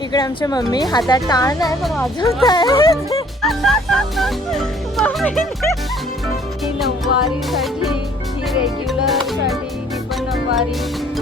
इकडे आमची मम्मी हातात टाळ नाही पण वाजवत आहे. ही नऊवारी साठी ही रेग्युलरसाठी ही पण नऊवारी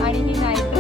आणि ही नाईट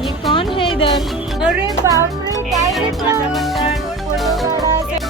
ही कोण है इधर? अरे बापरे काय.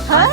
हा?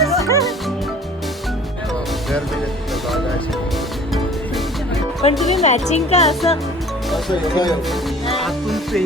पण तुम्ही मॅचिंग का असं?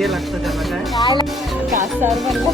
लागतं त्याला काय? कासार म्हणलं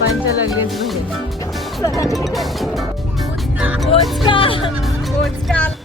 पंच लगेच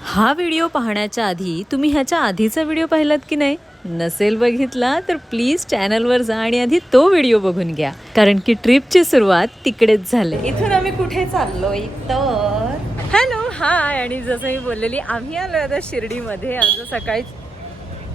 हा व्हिडिओ पाहण्याच्या आधी तुम्ही ह्याच्या आधीचा व्हिडिओ पाहिलात की नाही? नसेल बघितला तर प्लीज चॅनलवर जा आणि आधी तो व्हिडिओ बघून घ्या. कारण की ट्रिपची सुरुवात तिकडेच झाले. इथून आम्ही कुठे चाललोय तर हॅलो हाय. आणि जसं मी बोललेली आम्ही आलो आता शिर्डीमध्ये. आज सकाळीच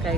काय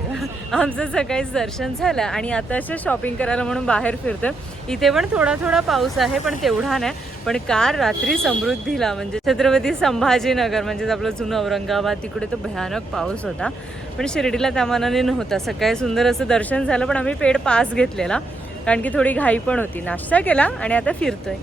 आमचं सकाळीच दर्शन झालं आणि आता असं शॉपिंग करायला म्हणून बाहेर फिरतं इथे पण थोडा थोडा पाऊस आहे पण तेवढा नाही. पण काल रात्री समृद्धीला म्हणजे छत्रपती संभाजीनगर म्हणजेच आपलं जुनं औरंगाबाद तिकडे तो भयानक पाऊस होता. पण शिर्डीला त्या मानाने नव्हता. सकाळी सुंदर असं दर्शन झालं पण आम्ही पेड पास घेतलेला. कारण की थोडी घाई पण होती. नाश्ता केला आणि आता फिरतोय.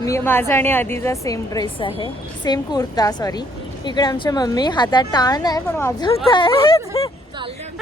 मी माझा आणि आधीचा सेम ड्रेस आहे. सेम कुर्ता सॉरी इकडे आमच्या मम्मी हातात टाळ नाही पण वाजवत आहे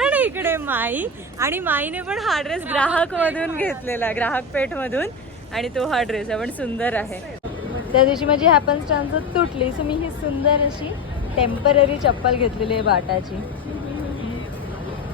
आणि इकडे माई. आणि माईने पण हा ड्रेस ग्राहक मधून घेतलेला ग्राहक पेठ मधून आणि तो हा ड्रेस आहे पण सुंदर आहे. त्या दिवशी माझी हॅपन स्टान्स तुटली सो मी ही सुंदर अशी टेंपररी चप्पल घेतलेली आहे बाटाची.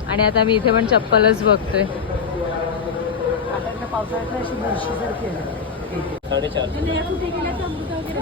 आणि आता मी इथे पण चप्पलच बघतोय.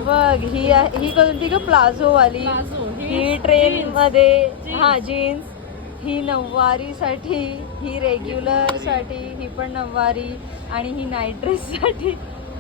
बघ ही आहे- ही कोणती ग? प्लाझो. वाली ही ट्रेन मध्ये हा जीन्स. ही नऊवारी साठी ही रेग्युलरसाठी ही पण नऊवारी आणि ही नाईट ड्रेस साठी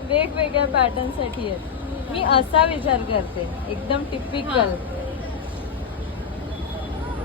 वेगवेगळ्या पॅटर्नसाठी आहेत. मी असा विचार करते. एकदम टिपिकल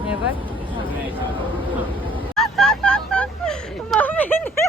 हे बघ. मम्मीने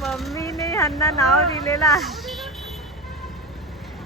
मम्मीने ह्यांना नाव दिलेलं आहे.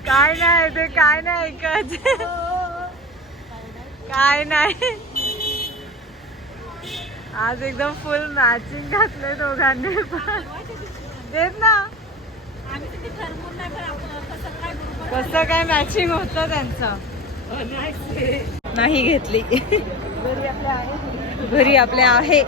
काय नाही ते काय नाही ऐकत. काय नाही. आज एकदम फुल मॅचिंग घातले दोघांनी पण. तेच ना. कसं काय मॅचिंग होतं त्यांचं? नाही घेतली. घरी आपल्या आहे.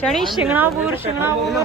शनी शिंगणापूर शिंगणापूर.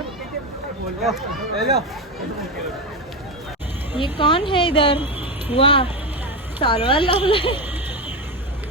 ये कौन है इधर? वा चालवायला लागलाय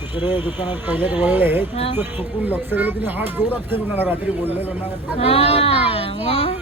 तिकडे दुकानात पहिल्यात वळले हा. तिथं चुकून लक्ष गेलं तिने हात जोरात फिरून आला रात्री बोललेलो ना हा मग?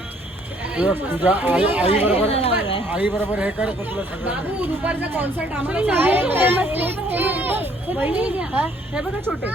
तुझ्या तुझ्या आई आई बरोबर आई बरोबर हे कर पण तुला सगळं हे बघा छोटे.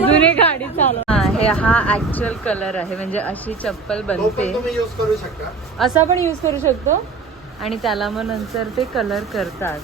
जुने गाडी चालव. हे हा ऍक्च्युअल कलर आहे म्हणजे अशी चप्पल बनते पण तुम्ही यूज करू शकता. असा पण यूज करू शकतो. आणि त्याला मग नंतर ते कलर करतात.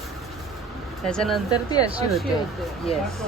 त्याच्यानंतर ती अशी होते. येस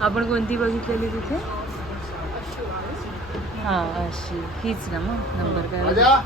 आपण कोणती बघितलेली तिथे? हा अशी. हीच ना मग नंबर काय? राजा!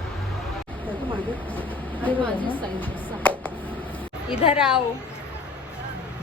इधर आओ.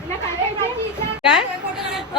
काय?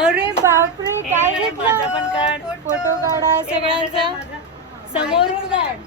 अरे बापरे काय घेतलं? पण काढ फोटो काढा सगळ्यांचा. समोरून काढ.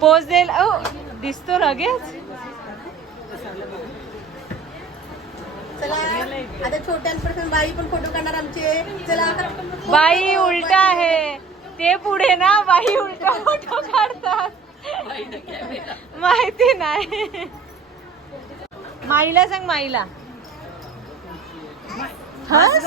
पोच देईल. ओ दिसतो लगेच. आता छोट्यांपासून बाई पण फोटो काढणार आमचे. चला बाई उलटा आहे. ते पुढे ना बाई उलटा फोटो काढतात. माहिती नाही. माईला सांग माईला. हस?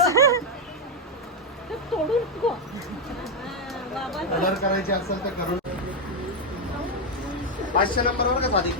कलर करायचे असेल तर करून. पाचशे नंबरवर का साधी?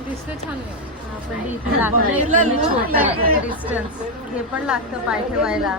डिस्टन्स हे पण लागतं पाय ठेवायला.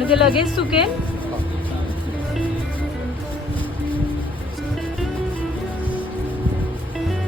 ते लगेच सुकेल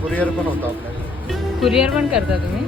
कुरिअर पण होतं कुरिअर पण करता तुम्ही?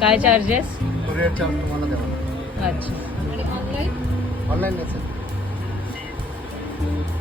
काय चार्जेस कुरिअर चार्ज तुम्हाला द्यावा अच्छा. ऑनलाईन नसेल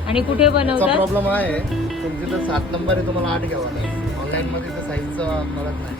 आणि कुठे चा बनवतात? प्रॉब्लेम आहे तुमची तर सात नंबर आहे तुम्हाला आठ घ्यावा लागेल. ऑनलाईन मध्ये तर साईजचं कळत नाही.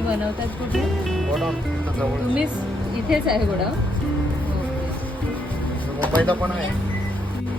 बनवतात कुठे? गोडाऊन जवळ. तुम्हीच इथेच आहे गोडाऊन मुंबईला पण आहे.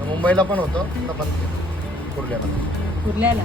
मुंबईला पण होतं तर बंद केलं कुर्ल्याला कुर्ल्याला.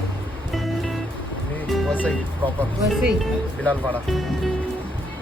मी वसई प्रॉपर. वसई. बिलालपाडा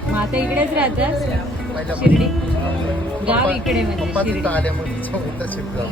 मग आता इकडेच राहतात. शिर्डी. गाव इकडे म्हणजे पप्पा शिर्डी. तिथं आले मग तिथं इथं शिफ्ट झालं.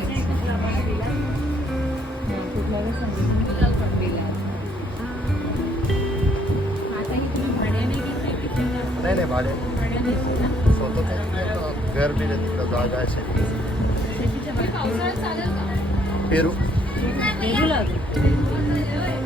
नाही नाही भाडे? स्वतःच घर बी आहे तिथं जागा भाड्याने. पेरू. पेरूला होते.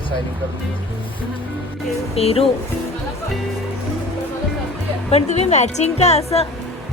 सायनिंग करून पेरू पण तुम्ही मॅचिंग का असं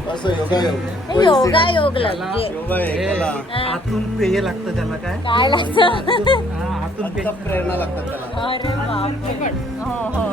असं योगा योग योगा योग लागते. आतून पेय लागतं त्याला काय? काय लागतं? हा, आतून प्रेरणा लागतात त्याला. अरे बापरे. हो, हो.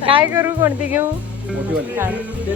काय करू कोणती घेऊ?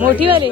मोठी वाली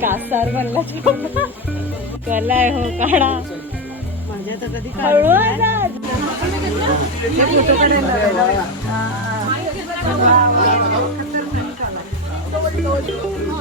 कासार बनला कला आहे हो काढा. ना.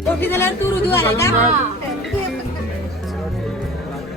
मोठी झाल्यावर तू आला का?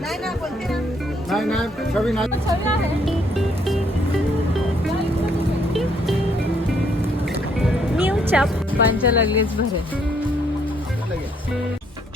नाही नाही नाही छवी नाही. न्यू चप लगेच भरे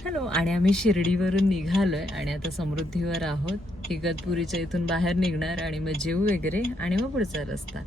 हॅलो आणि आम्ही शिर्डीवरून निघालोय आणि आता समृद्धीवर आहोत. इगतपुरीच्या इथून बाहेर निघणार आणि मग जेऊ वगैरे आणि मग पुढचा रस्ता.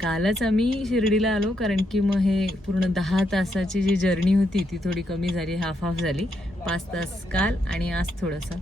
कालच आम्ही शिर्डीला आलो कारण की मग हे पूर्ण दहा तासाची जी जर्नी होती ती थोडी कमी झाली हाफ हाफ झाली. पाच तास काल आणि आज थोडंसं.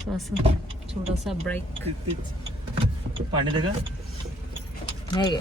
सो असं छोटासा ब्रेक पाणी दे का? नाही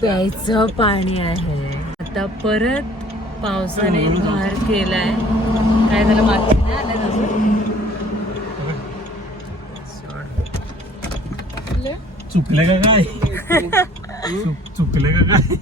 प्यायचं पाणी आहे. आता परत पावसाने भार केलाय. काय झालं माती नाही आलं अजून? चुकले का काय? चुक- चुकले का काय?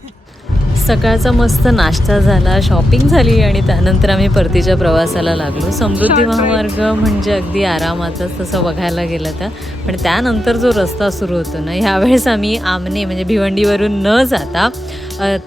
सकाळचा मस्त नाश्ता झाला शॉपिंग झाली आणि त्यानंतर आम्ही परतीच्या प्रवासाला लागलो. समृद्धी महामार्ग म्हणजे अगदी आरामातच तसं बघायला गेलं तर. पण त्यानंतर जो रस्ता सुरू होतो ना ह्यावेळेस आम्ही आमने म्हणजे भिवंडीवरून न जाता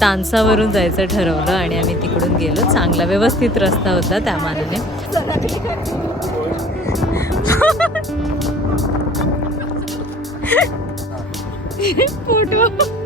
तानसावरून जायचं ठरवलं आणि आम्ही तिकडून गेलो. चांगला व्यवस्थित रस्ता होता त्या मानाने. फोटो.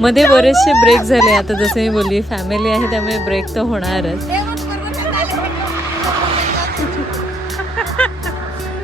मध्ये बरेचसे ब्रेक झाले. आता जसं मी बोलली फॅमिली आहे त्यामुळे ब्रेक तर होणारच.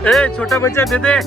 ए छोटा बच्चा दे दे.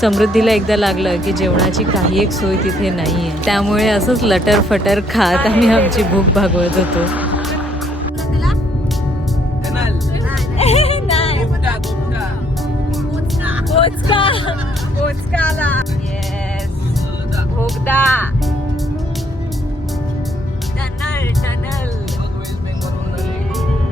समृद्धीला एकदा लागलं की जेवणाची काही एक सोय तिथे नाही आहे त्यामुळे असंच लटर फटर खात आम्ही आमची भूक भागवत होतो.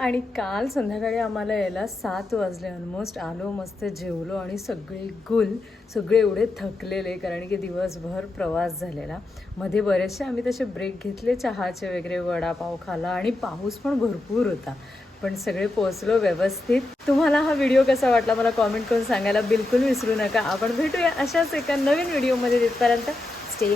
आणि काल संध्याकाळी आम्हाला यायला सात वाजले. ऑलमोस्ट आलो मस्त जेवलो आणि सगळे गुल सगळे एवढे थकलेले कारण की दिवसभर प्रवास झालेला. मध्ये बरेचसे आम्ही तसे ब्रेक घेतले चहाचे वगैरे वडापाव खाला आणि पाऊस पण भरपूर होता. पण सगळे पोहोचलो व्यवस्थित. तुम्हाला हा व्हिडिओ कसा वाटला मला कॉमेंट करून सांगायला बिलकुल विसरू नका. आपण भेटूया अशाच एका नवीन व्हिडिओमध्ये तिथपर्यंत. स्टे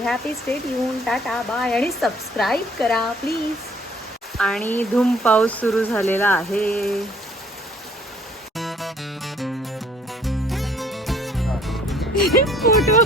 हॅपी स्टेट येऊन टाटा बाय आणि सबस्क्राईब करा प्लीज आणि धूम पाऊस सुरू झालेला आहे. फोटो.